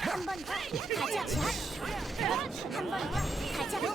한번 더. 가자 한번 더 가자 헛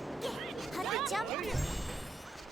점프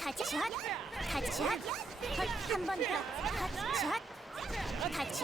가자 샷 가자 샷한번 더 헛샷 가자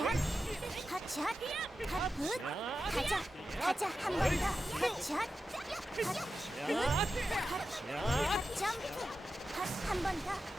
헛샷 헛굿 가자 가자 한번 더 헛샷 헛 점프 헛한번 더헛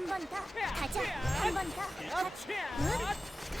한번 더 가자. 한 번더 헛굿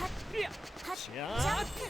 헛 점프.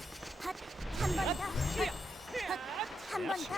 헛한번 더헛한번더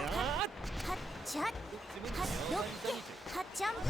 헛샷 헛 높게. 헛 점프.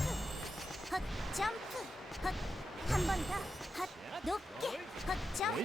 헛 점프. 헛한 번더헛 높게. 헛 점프.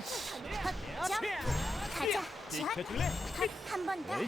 헛 점프 가자 지켜줄래? 샷헛한 번 더. 헛샷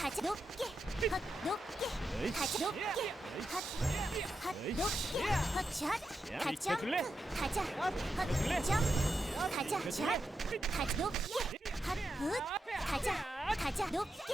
가자 높게 헛 높게 가자 높게 헛 헛 높게 헛샷 가자 지켜줄래? 점프 가자 헛 점프 가자 샷 가자 높게 헛굿 가자 가자 높게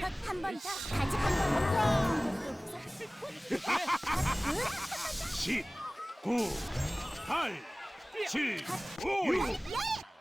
헛한 번 더. 가자 한번 더. 헛굿 10, 9, 8, 7, 5, 6,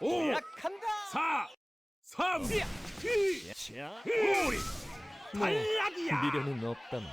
5, 간다 4, 3, 2, 자 1. 탈락이야. 미련은 없다만